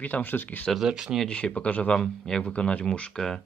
Witam wszystkich serdecznie. Dzisiaj pokażę Wam, jak wykonać muszkę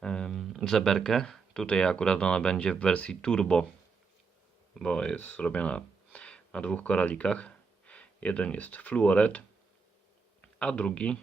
em, zeberkę. Tutaj akurat ona będzie w wersji turbo, bo jest robiona na dwóch koralikach. Jeden jest fluoret, a drugi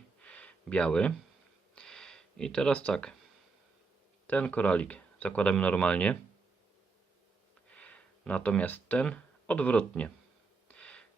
biały. I teraz tak, ten koralik zakładamy normalnie, natomiast ten odwrotnie,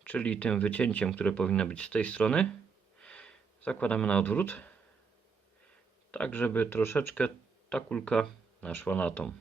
czyli tym wycięciem, które powinno być z tej strony, zakładamy na odwrót, tak żeby troszeczkę ta kulka naszła na tą.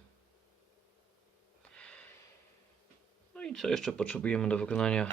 No i co jeszcze potrzebujemy do wykonania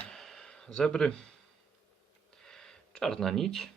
zebry? Czarna nić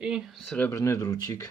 i srebrny drucik.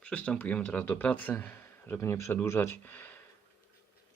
Przystępujemy teraz do pracy, żeby nie przedłużać.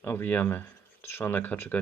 Owijamy trzonek haczyka.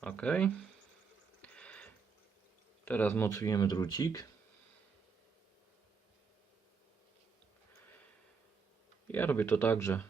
Ok. Teraz mocujemy drucik. Ja robię to tak, że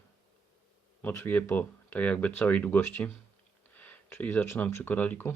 mocuję po tak jakby całej długości. Czyli zaczynam przy koraliku.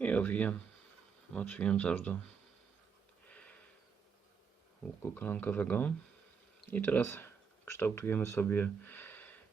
I owijam, mocując aż do łuku kolankowego. I teraz kształtujemy sobie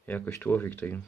jakoś tułowik tej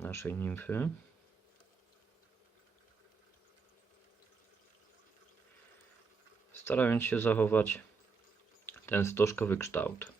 naszej nimfy. Starając się zachować ten stożkowy kształt.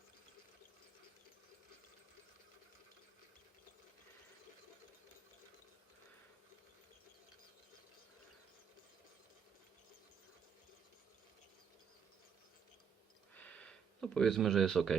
No powiedzmy, że jest ok.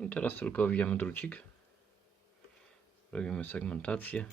I teraz tylko owijamy drucik. Robimy segmentację.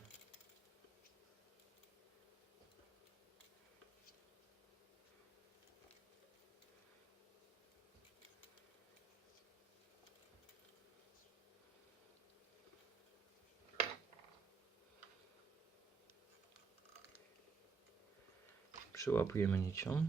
Przyłapujemy nicią.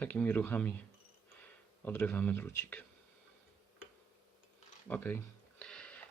Takimi ruchami odrywamy drucik. Ok.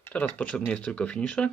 Teraz potrzebny jest tylko finisher.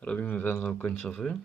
Robimy węzeł końcowy.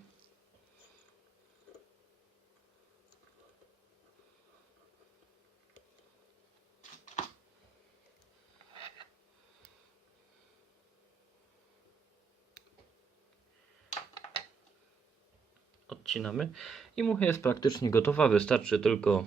Odcinamy i mucha jest praktycznie gotowa. Wystarczy tylko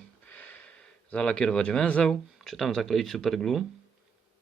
zalakierować węzeł, czy tam zakleić superglue.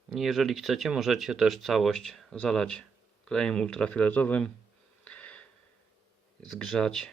Jeżeli chcecie, możecie też całość zalać klejem ultrafioletowym, zgrzać.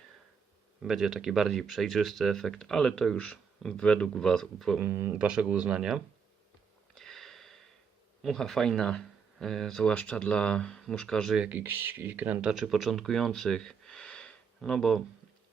Będzie taki bardziej przejrzysty efekt, ale to już według was, waszego uznania. Mucha fajna, e, zwłaszcza dla muszkarzy jakichś i krętaczy początkujących, no bo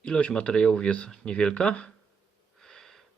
ilość materiałów jest niewielka,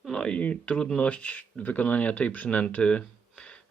no i trudność wykonania tej przynęty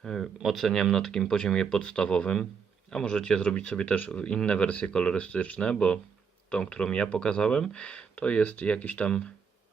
y, oceniam na takim poziomie podstawowym. A możecie zrobić sobie też inne wersje kolorystyczne, bo tą, którą ja pokazałem, to jest jakiś tam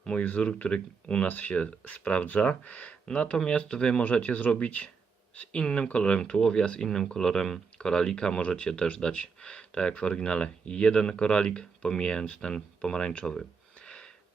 mój wzór, który u nas się sprawdza. Natomiast Wy możecie zrobić z innym kolorem tułowia, z innym kolorem koralika. Możecie też dać, tak jak w oryginale, jeden koralik, pomijając ten pomarańczowy.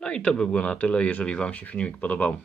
No i to by było na tyle. Jeżeli Wam się filmik podobał,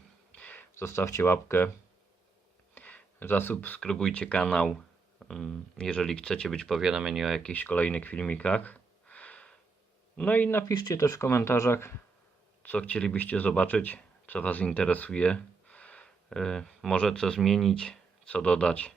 zostawcie łapkę, zasubskrybujcie kanał, ym, jeżeli chcecie być powiadomieni o jakichś kolejnych filmikach. No i napiszcie też w komentarzach, co chcielibyście zobaczyć, co Was interesuje. Yy, może co zmienić, co dodać.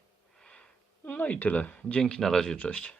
No i tyle. Dzięki, na razie, cześć.